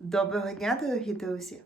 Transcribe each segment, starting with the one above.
Доброго дня, дорогі друзі!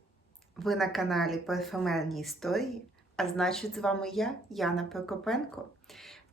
Ви на каналі Парфюмерні історії, а значить, з вами я, Яна Прокопенко,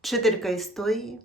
вчителька історії,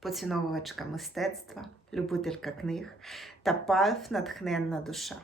поціновувачка мистецтва, любителька книг та парф натхненна душа.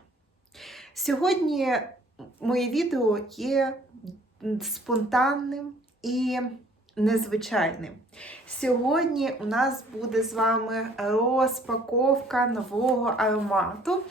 Сьогодні моє відео є спонтанним і незвичайним. Сьогодні у нас буде з вами розпаковка нового аромату.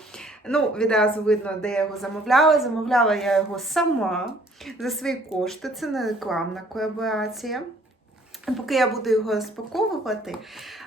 Ну, відразу видно, де я його замовляла. Замовляла я його сама за свої кошти. Це не рекламна колаборація. Поки я буду його розпаковувати,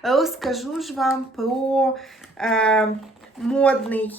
розкажу ж вам про е, модний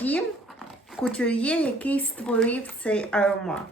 дім кутюр'є, який створив цей аромат.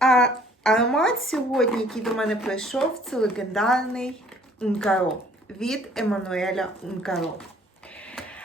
А аромат сьогодні, який до мене прийшов, це легендарний Ункаро від Еммануеля Ункаро.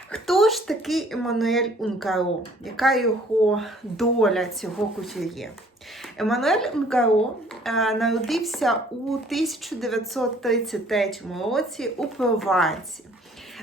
Хто ж такий Еммануель Ункаро? Яка його доля цього кутюр'є? Еммануель Ункаро е, народився у 1933 році у Провансі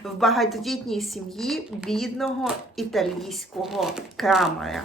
в багатодітній сім'ї бідного італійського крамаря.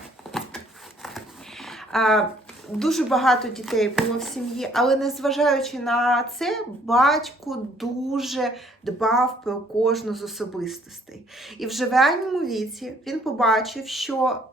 Дуже багато дітей було в сім'ї, але незважаючи на це, батько дуже дбав про кожну з особистостей. І вже в ранньому віці він побачив, що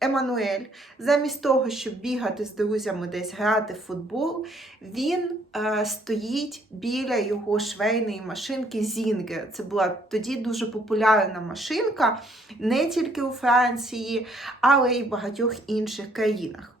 Еммануель, замість того, щоб бігати з друзями десь грати в футбол, він е, стоїть біля його швейної машинки Зінгер. Це була тоді дуже популярна машинка не тільки у Франції, але й в багатьох інших країнах.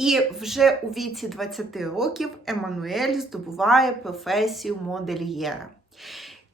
І вже у віці 20 років Еммануель здобуває професію модельєра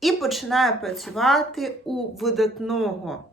і починає працювати у видатного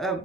е,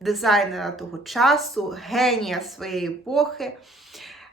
дизайнера того часу, генія своєї епохи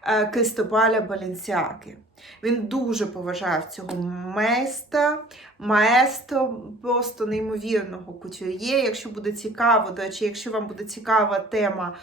е, Кристобаля Баленсіаки. Він дуже поважав цього майстра, маестро просто неймовірного кутюр'є. Якщо буде цікаво, до речі, якщо вам буде цікава тема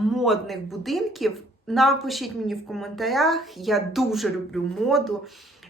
модних будинків, напишіть мені в коментарях. Я дуже люблю моду.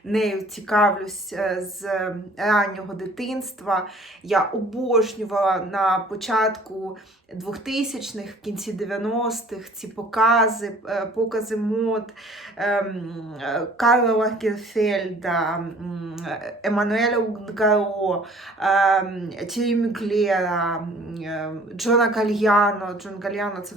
Нею цікавлюсь е, з раннього дитинства. Я обожнювала на початку 2000-х, в кінці 90-х ці покази, е, покази мод ем, е, Карла Лагерфельда, м, Еммануеля Унгаро, ем, Тірі Мюклера, е, Джона Гальяно. Джон Гальяно це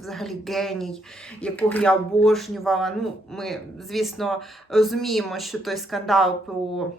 взагалі геній, якого я обожнювала. Ну, ми, звісно, розуміємо, що той скандал про.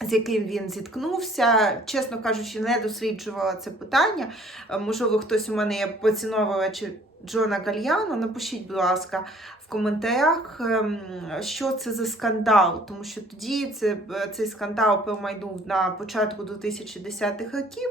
З яким він зіткнувся, чесно кажучи, не досліджувала це питання. Е, Можливо, хтось у мене є поціновувач Джона Гальяно. Напишіть, будь ласка, в коментарях, ем, що це за скандал, тому що тоді це, цей скандал промайнув на початку 2010-х років.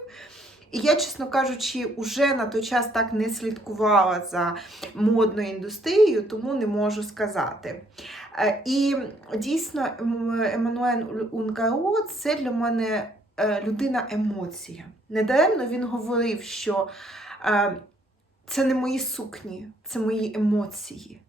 І я, чесно кажучи, уже на той час так не слідкувала за модною індустрією, тому не можу сказати. Е, І дійсно, Ем- Еммануель Унгаро це для мене е, людина емоція. Недаремно він говорив, що е, це не мої сукні, це мої емоції.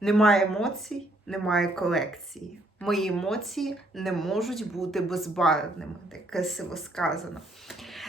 Немає емоцій, немає колекції. Мої емоції не можуть бути безбарвними, так красиво сказано.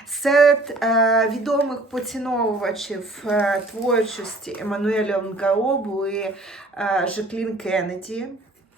Серед е, відомих поціновувачів е, творчості Еммануеля Унгаро були е, Жаклін Кеннеді,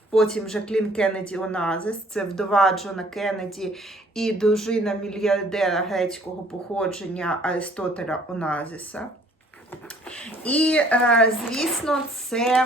потім Жаклін Кеннеді Оназис, це вдова Джона Кеннеді і дружина мільярдера грецького походження Аристотеля Оназиса. І, е, звісно, це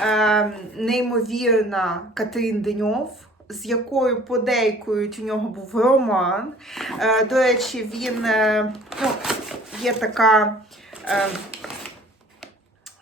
е, неймовірна Катерин Деньов, з якою подейкують у нього був роман. Е, до речі, він е, ну, є така, е,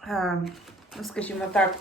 е, ну, скажімо так,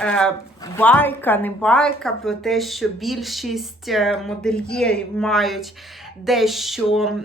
е, байка, не байка про те, що більшість е, модельєрів мають дещо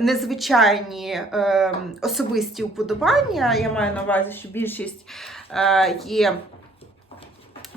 незвичайні е, особисті уподобання. Я маю на увазі, що більшість є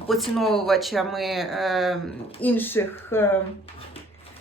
поціновувачами інших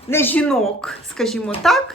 не жінок, скажімо так.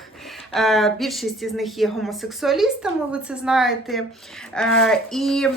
Е, Більшість із них є гомосексуалістами, ви це знаєте. Е, І,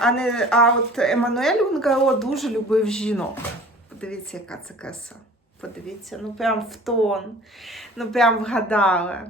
а, не, а от Еммануель Унгаро дуже любив жінок. Подивіться, яка це каса. Подивіться, ну прям в тон, ну прям вгадала.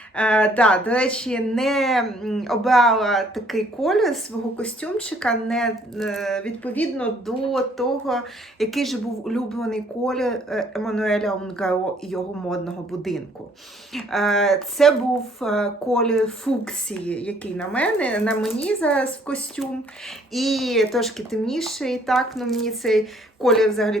Е, да, до речі, не обрала такий колір свого костюмчика не е, відповідно до того, який же був улюблений колір е, Еммануеля Унгаро і його модного будинку. Е, це був колір фуксії, який на мене, на мені зараз в костюм. І трошки темніший, так, ну мені цей колір взагалі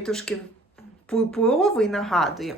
трошки пурпуровий нагадує.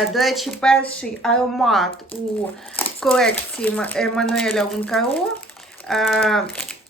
Е, До речі, перший аромат у колекції Ма- Еммануеля Ункаро е,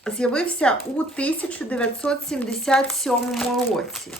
з'явився у 1977 році.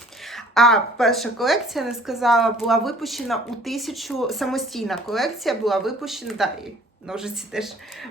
А перша колекція, не сказала, була випущена у тисячу. Самостійна колекція була випущена. Да, і ножиці теж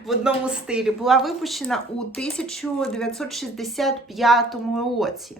в одному стилі, була випущена у 1965 році.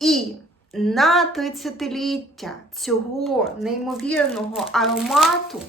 І на 30-ліття цього неймовірного аромату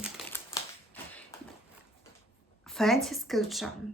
Фенсіс Кирджан.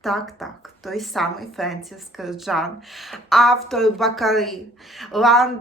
Так, так, той самий Френсіс Кирджан, автор Бакари,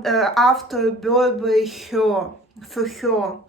е, автор Бьорби Хьо, Фюхьо,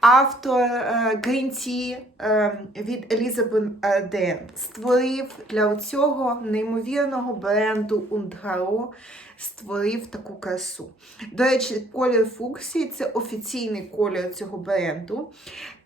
автор е, Tea е, від Елізабет Арден створив для цього неймовірного бренду Ундгаро створив таку красу. До речі, колір фуксії це офіційний колір цього бренду.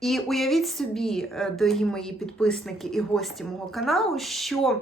І уявіть собі, е, дорогі мої підписники і гості мого каналу, що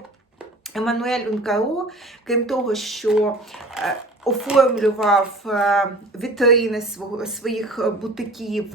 Еммануель Ункаро, крім того, що е, оформлював е, вітрини своїх е, бутиків,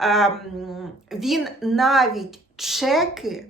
е, він навіть чеки.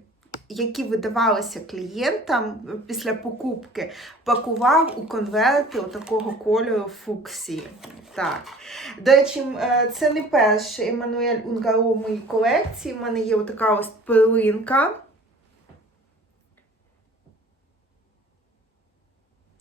Які видавалися клієнтам після покупки, пакував у конверти такого кольору фуксії. Так. До речі, е, це не перший Еммануель Унгаро в моїй колекції. У мене є така ось перлинка.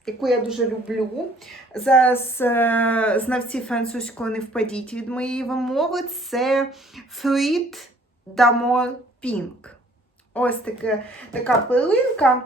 Яку я дуже люблю. Зараз е, знавці французького не впадіть від моєї вимови. Це Fruit d'Amour Pink. Ось таке, така пилинка.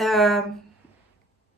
Е,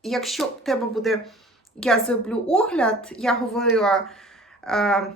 якщо в тебе буде, я зроблю огляд, я говорила. Е,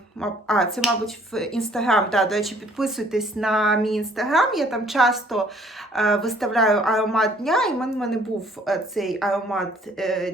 А, це, мабуть, в інстаграм. Да, до речі, підписуйтесь на мій інстаграм. Я там часто е, виставляю аромат дня, і в мене, був е, цей аромат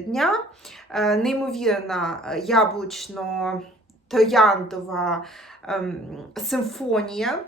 дня. Неймовірна яблучно-трояндова ем, симфонія.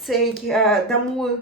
Цей Дамур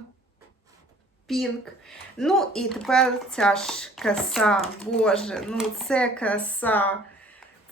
Пінк. Ну і тепер ця ж краса, Боже, ну це краса.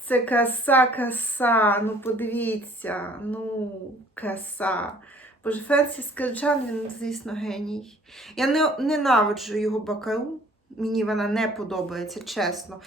Це краса, краса. Ну подивіться, ну, краса. Боже, Френсіс Кирджан, він, звісно, геній. Я не, ненавиджу його бакару. Мені вона не подобається, чесно.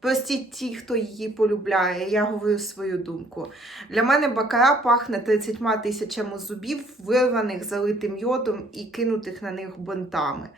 Простіть ті, хто її полюбляє, я говорю свою думку. Для мене бакара пахне 30 тисячами зубів, вирваних залитим йодом і кинутих на них бинтами.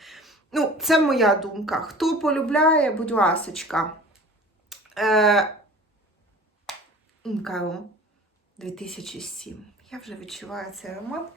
Ну, це моя думка. Хто полюбляє, будь ласочка. Е, Каро 2007. Я вже відчуваю цей аромат.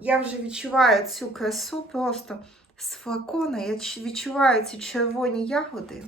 Я вже відчуваю цю красу просто з флакона. Я відчуваю ці червоні ягоди.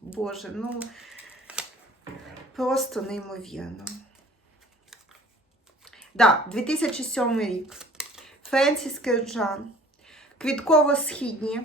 Боже, ну просто неймовірно. Да, 2007 рік. Френсіс Кирджан. Квітково-східні.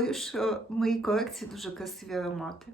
Я що в моїй колекції дуже красиві аромати.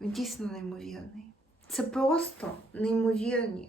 Він дійсно неймовірний. Це просто неймовірні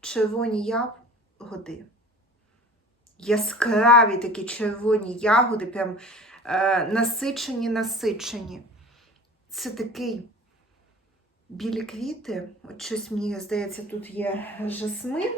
червоні ягоди. Яскраві такі червоні ягоди, прям е, насичені, насичені. Це такий білі квіти. От щось мені здається, тут є жасмин.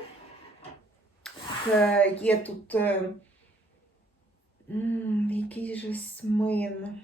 Е, є тут. Е, М, який жасмин.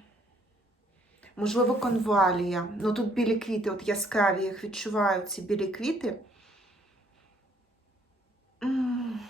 Можливо, конвалія. Ну тут білі квіти, от яскраві, їх відчуваю, ці білі квіти. М.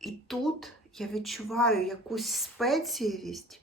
І тут я відчуваю якусь спецієвість.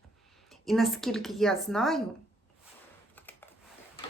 І наскільки я знаю,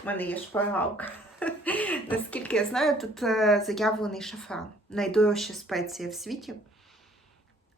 в мене є шпаргалка. Наскільки я знаю, тут е, заявлений шафран. Найдорожча спеція в світі.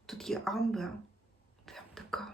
Тут є амбра. Прям така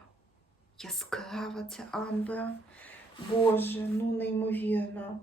яскрава ця амбра. Боже, ну неймовірно.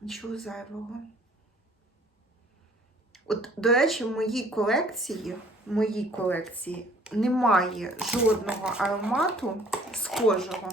Нічого зайвого. От, до речі, в моїй колекції, в моїй колекції немає жодного аромату схожого.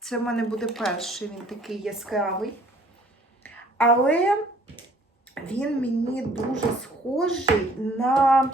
Це в мене буде перший, він такий яскравий. Але він мені дуже схожий на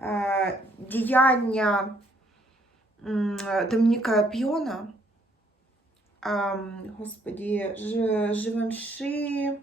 е, діяння Домініка Піона. А, господі, Ж, Живанши,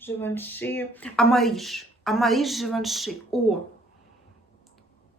Живанши, Амаріш. Амаріш Живанши. О!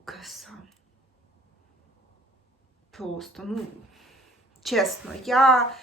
Краса. Просто, ну, чесно, я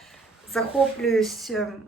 захоплююсь ем,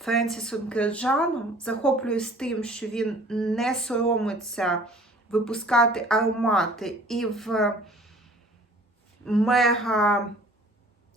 Френсісом Керджаном, захоплююсь тим, що він не соромиться випускати аромати і в мега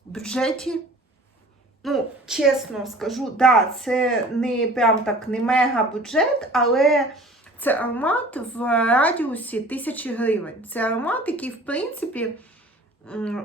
бюджеті. Ну, чесно скажу, да, це не прям так не мега бюджет, але це аромат в радіусі тисячі гривень. Це аромат, який, в принципі,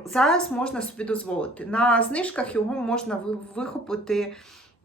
зараз можна собі дозволити. На знижках його можна вихопити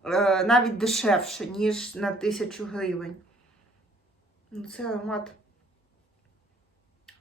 навіть дешевше, ніж на тисячу гривень. Ну, це аромат.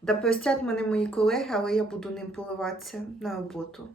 Да простять мене мої колеги, але я буду ним поливатися на роботу.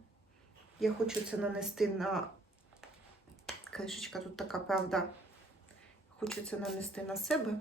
Я хочу це нанести на. Кришечка тут така правда. Хочу це нанести на себе.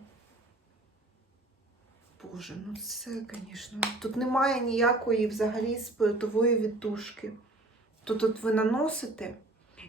Боже, ну це, звісно. Тут немає ніякої взагалі спиртової віддушки. Тут от ви наносите,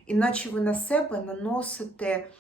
іначе ви на себе наносите,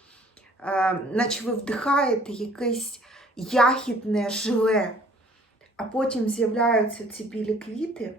е, наче ви вдихаєте якесь ягідне желе, а потім з'являються ці білі квіти,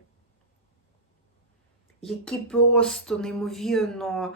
які просто неймовірно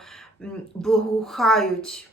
благоухають.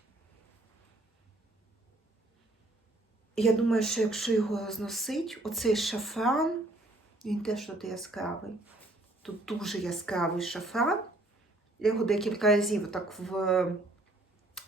Я думаю, що якщо його розносить, оцей шафран, він теж от яскравий. Тут дуже яскравий шафран. Я його декілька разів так в...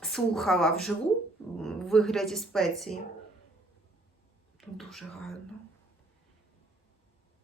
слухала вживу в вигляді спеції. Ну, Дуже гарно.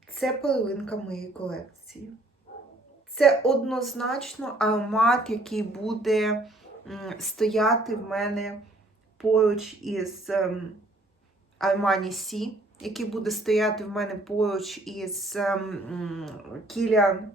Це перлинка моєї колекції. Це однозначно аромат, який буде стояти в мене поруч із ем, Armani C, який буде стояти в мене поруч із ем, Kilian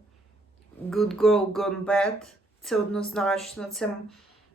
Good Girl Gone Bad. Це однозначно. Це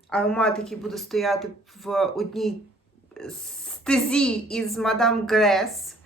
аромат, який буде стояти в одній стезі із Мадам Грес.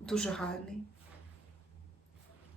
Дуже гарний.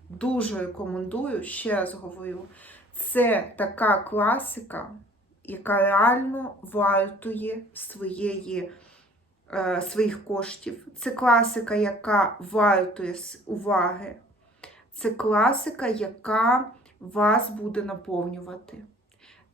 Дуже рекомендую, ще раз говорю. Це така класика, яка реально вартує своєї, е, своїх коштів. Це класика, яка вартує уваги. Це класика, яка вас буде наповнювати.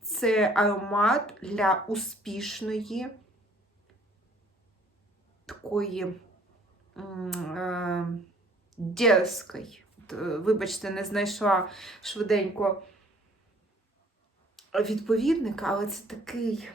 Це аромат для успішної такої е, дерзкої. Вибачте, не знайшла швиденько відповідника, але це такий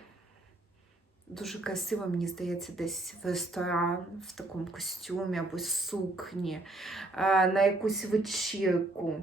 дуже красиво, мені здається, десь в ресторан в такому костюмі або сукні, е, на якусь вечірку.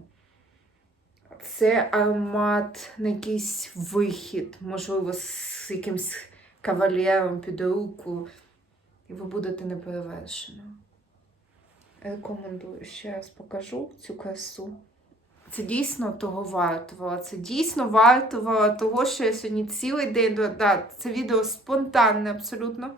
Це аромат на якийсь вихід, можливо, з якимсь кавалером під руку, і ви будете неперевершено. Рекомендую ще раз покажу цю красу. Це дійсно того вартувало. Це дійсно вартувало того, що я сьогодні цілий день да, це відео спонтанне абсолютно.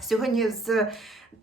Сьогодні з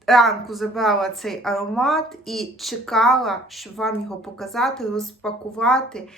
ранку забрала цей аромат і чекала, щоб вам його показати, розпакувати.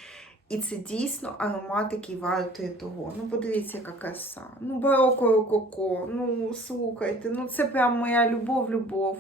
І це дійсно аромат, який вартує того. Ну, подивіться, яка краса. Ну, бароко рококо. Ну, слухайте, ну це прям моя любов-любов.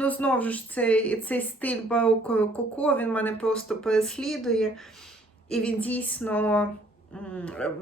Ну, знову ж, цей, цей стиль бароко рококо, він мене просто переслідує. І він дійсно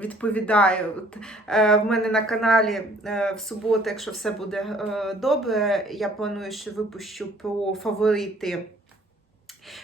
відповідає. От, е, В мене на каналі е, в суботу, якщо все буде е, добре, я планую, що випущу про фаворити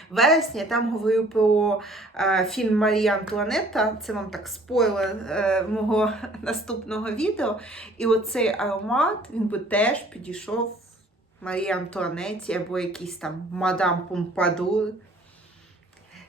вересня. Я там говорю про е, фільм Марія Антуанетта. Це вам так спойлер е, мого наступного відео. І оцей аромат він би теж підійшов Марії Антуанеті або якийсь там мадам Помпадур.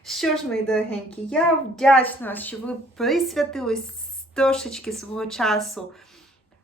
Що ж, мої дорогенькі, я вдячна, що ви присвятили трошечки свого часу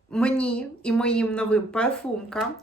мені і моїм новим парфумкам.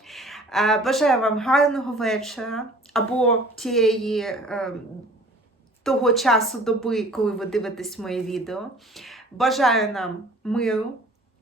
Е, Бажаю вам гарного вечора або тієї е, того часу доби, коли ви дивитесь моє відео. Бажаю нам миру,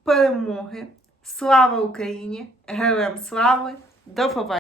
перемоги. Слава Україні! Героям слави! До побачення!